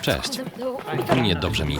Cześć. Nie dobrze mi.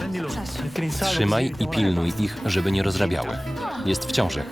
Trzymaj i pilnuj ich, żeby nie rozrabiały. Jest w ciąży.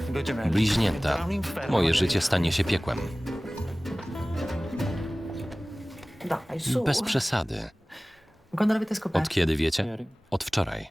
Bliźnięta. Moje życie stanie się piekłem. Bez przesady. Od kiedy wiecie? Od wczoraj.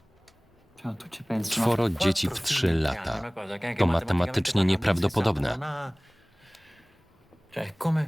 Czworo dzieci w trzy lata. To matematycznie nieprawdopodobne.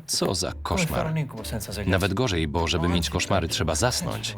Co za koszmar. Nawet gorzej, bo żeby mieć koszmary trzeba zasnąć.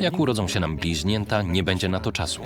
Jak urodzą się nam bliźnięta, nie będzie na to czasu.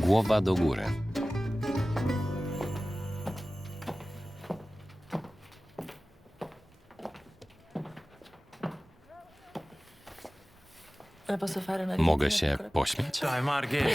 Głowa do góry. Mogę się pośmiać?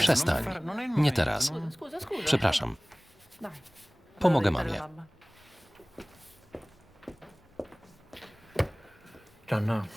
Przestań. Przestań. Nie teraz. Scusa. Przepraszam. Pomogę mamie.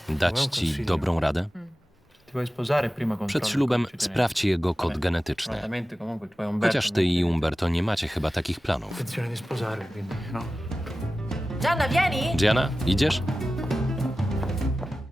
Dać ci dobrą radę? Przed ślubem sprawdź jego kod genetyczny. Chociaż ty i Umberto nie macie chyba takich planów. No. Gianna, idziesz?